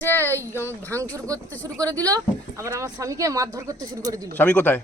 সে ভাঙচুর করতে শুরু করে দিল আবার আমার স্বামীকে মারধর করতে শুরু করে দিল। স্বামী কোথায়?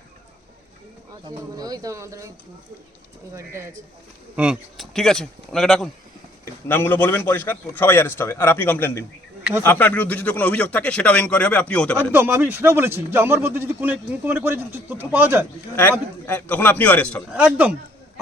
মানে ওই তো আমাদের ওই ওই বাড়িটায় আছে। হুম ঠিক আছে ওনাকে ডাকুন। নামগুলো বলবেন পরিষ্কার সবাই অ্যারেস্ট হবে আর আপনি কমপ্লেন দিন। আপনার বিরুদ্ধে যদি কোনো অভিযোগ থাকে সেটাও এনকোয়ারি হবে আপনিও হতে পারেন। একদম আমি সেটাও বলেছি যে আমার মধ্যে যদি কোনো ইনকোয়ারি করে যদি তথ্য পাওয়া যায় তখন আপনিও অ্যারেস্ট হবেন। একদম।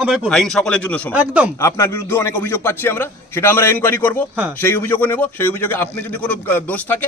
আমায় করুন আইন সকলের জন্য সমান। একদম। আপনার বিরুদ্ধে অনেক অভিযোগ পাচ্ছি আমরা সেটা আমরা এনকোয়ারি করব হ্যাঁ। সেই অভিযোগও নেব সেই অভিযোগে আপনি যদি কোনো দোষ থাকে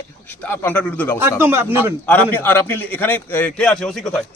আপনার বিরুদ্ধে ব্যবস্থা একদম নেবেন, আর আপনি আর আপনি এখানে কে আছে? ওসি কোথায়?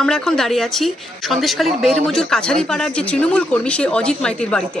আমরা এখন দাঁড়িয়ে আছি সন্দেশখালীর বেরমজুর কাছারি পাড়ার যে তৃণমূল কর্মী সেই অজিত মাইতির বাড়িতে।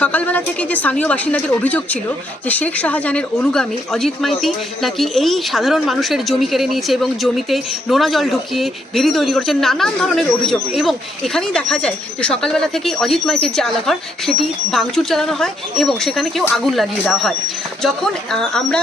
সকালবেলা থেকে যে স্থানীয় বাসিন্দাদের অভিযোগ ছিল যে শেখ শাহজাহানের অনুগামী অজিত মাইতি নাকি এই সাধারণ মানুষের জমি কেড়ে নিয়েছে এবং জমিতে নোনা জল ঢুকিয়ে বেরি তৈরি করেছে, নানান ধরনের অভিযোগ। এবং এখানেই দেখা যায় যে সকালবেলা থেকেই অজিত মাইতির যে আলাঘর, সেটি ভাঙচুর চালানো হয় এবং সেখানে কেউ আগুন লাগিয়ে দেওয়া হয়। যখন আহ, আমরা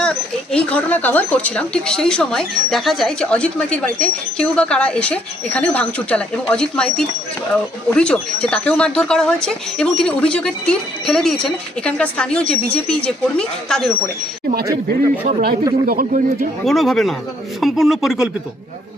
এই ঘটনা কভার করছিলাম ঠিক সেই সময় দেখা যায় যে অজিত মাইতির বাড়িতে কেউ বা কারা এসে এখানেও ভাঙচুর চালায় এবং অজিত মাইতির আহ, অভিযোগ যে তাকেও মারধর করা হয়েছে এবং তিনি অভিযোগের তীর ঠেলে দিয়েছেন এখানকার স্থানীয় যে বিজেপি যে কর্মী তাদের উপরে। মাছের সব রায়তে জমি দখল করে নিয়েছে? কোনোভাবে না সম্পূর্ণ পরিকল্পিত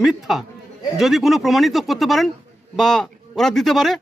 মিথ্যা। যদি কোনো প্রমাণিত করতে পারেন বা ওরা দিতে পারে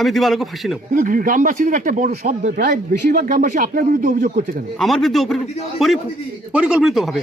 আমি দিবালোকে ফাঁসি নেব। কিন্তু গ্রামবাসীদের একটা বড় সব প্রায় বেশিরভাগ গ্রামবাসী আপনার বিরুদ্ধে অভিযোগ করছে কেন? আমার বিরুদ্ধে পরিকল্পিতভাবে।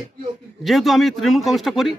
যেহেতু আমি তৃণমূল কংগ্রেসটা করি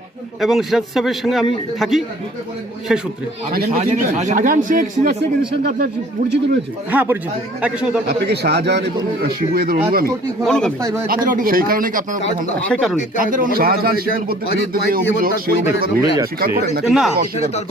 এবং সিরাজ সাহেবের সঙ্গে আমি থাকি সেই সূত্রে। শাহজাহান শেখ সিরাজ শেখ এদের সঙ্গে আপনার পরিচিত রয়েছে? হ্যাঁ পরিচিত। একই সঙ্গে আপনি কি শাহজাহান এবং শিবু এদের অনুগামী? অনুগামী। সেই কারণে কি আপনার সেই কারণে শাহজাহান শিবুর বিরুদ্ধে বিরুদ্ধে যে অভিযোগ সেই অভিযোগ স্বীকার করেন না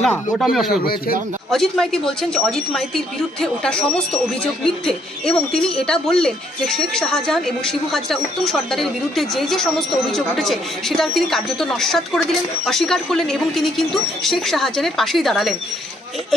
না ওটা আমি অস্বীকার করছি। অজিত মাইতি বলছেন যে অজিত মাইতির বিরুদ্ধে ওটা সমস্ত অভিযোগ মিথ্যে এবং তিনি এটা বললেন যে শেখ শাহজাহান এবং শিবু হাজরা উত্তম সর্দারের বিরুদ্ধে যে যে সমস্ত অভিযোগ উঠেছে সেটা তিনি কার্যত নস্বাত করে দিলেন, অস্বীকার করলেন এবং তিনি কিন্তু শেখ শাহজাহানের পাশেই দাঁড়ালেন।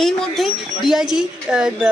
এই মধ্যেই ডিআইজি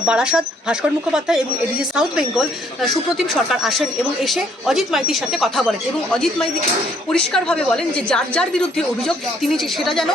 বারাসাত, ভাস্কর মুখোপাধ্যায় এবং এডিজি সাউথ বেঙ্গল সুপ্রতিম সরকার আসেন এবং এসে অজিত মাইতির সাথে কথা বলেন এবং অজিত মাইতিকে পরিষ্কারভাবে বলেন যে যার যার বিরুদ্ধে অভিযোগ, তিনি সেটা যেন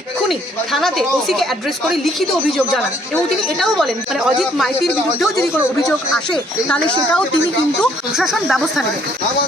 এক্ষুনি থানাতে ওসিকে অ্যাড্রেস করে লিখিত অভিযোগ জানান এবং তিনি এটাও বলেন মানে অজিত মাইতির বিরুদ্ধেও যদি কোনো অভিযোগ আসে, তাহলে সেটাও তিনি কিন্তু প্রশাসন ব্যবস্থা নেবেন।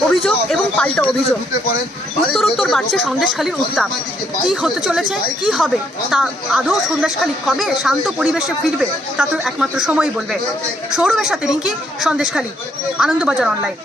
অভিযোগ এবং পাল্টা অভিযোগ। উত্তর উত্তর বাড়ছে সন্দেশখালীর উত্তাপ। কি হতে চলেছে, কি হবে, তা আদৌ সন্দেশখালী কবে শান্ত পরিবেশে ফিরবে, তা তো একমাত্র সময়ই বলবে। সৌরভের সাথে রিঙ্কি সন্দেশখালী আনন্দবাজার অনলাইন